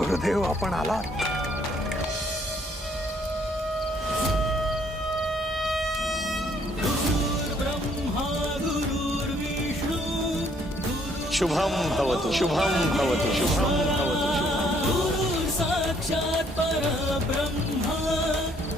गुरुदेव आपण आलात. शुभम भवतु शुभम भवतु शुभम भवतु साक्षात् परब्रह्म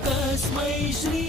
तस्मै श्री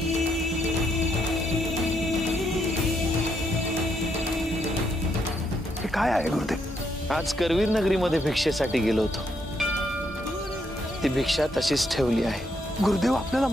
काय आहे गुरुदेव? आज करवीर नगरीमध्ये भिक्षेसाठी गेलो होतो. ती भिक्षा तशीच ठेवली आहे. गुरुदेव आपल्याला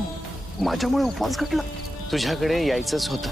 माझ्यामुळे उपवास घडला. तुझ्याकडे यायचंच होतं.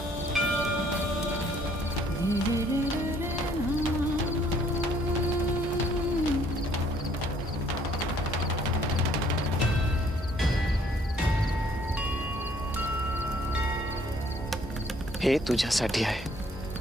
हे तुझ्यासाठी आहे.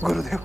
गुरुदेव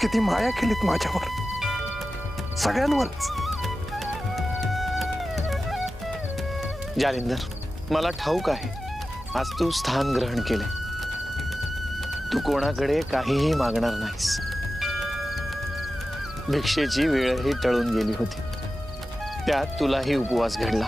किती माया केलीत माझ्यावर. सगळ्यांवरच. जालिंदर, मला ठाऊक आहे, आज तू स्थान ग्रहण केले तू कोणाकडे काहीही मागणार नाहीस. भिक्षेची वेळही टळून गेली होती. त्यात तुलाही उपवास घडला.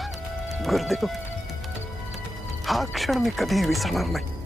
गुरुदेव, हा क्षण मी कधीही विसरणार नाही.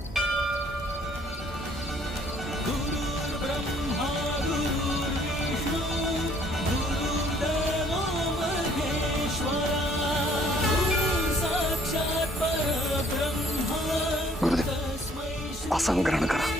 आसन ग्रहण करा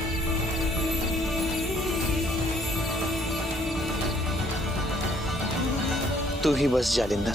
तूही बस, जालिंदर.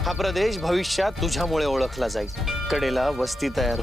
हा प्रदेश भविष्यात तुझ्यामुळे ओळखला जाईल. कडेला वस्ती तयार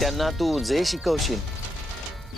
त्यांना तू जे शिकवशील,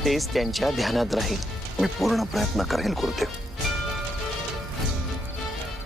तेच त्यांच्या राहील. मी पूर्ण प्रयत्न करेल गुरुदेव.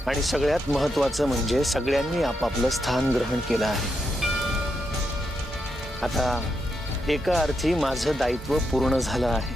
आणि सगळ्यात महत्वाचं म्हणजे सगळ्यांनी आपापलं स्थान ग्रहण केलं आहे. आता एका अर्थी माझं दायित्व पूर्ण झालं आहे.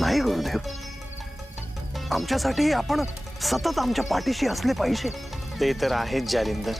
नाही गुरुदेव. आमच्यासाठी आपण सतत आमच्या पाठीशी असले पाहिजे. ते तर आहेत जालिंदर.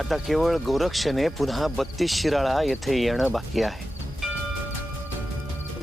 आता केवळ गोरक्षने पुन्हा बत्तीस शिराळा येथे येणं बाकी आहे.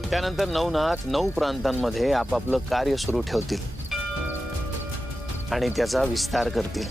त्यानंतर नवनाथ नऊ प्रांतांमध्ये आपापलं कार्य सुरू ठेवतील. आणि त्याचा विस्तार करतील.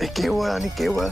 हे केवळ आणि केवळ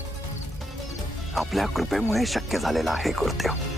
आपल्या कृपेमुळे शक्य झालेलं आहे गुरुदेव.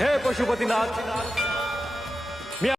हे पशुपतीनाथ।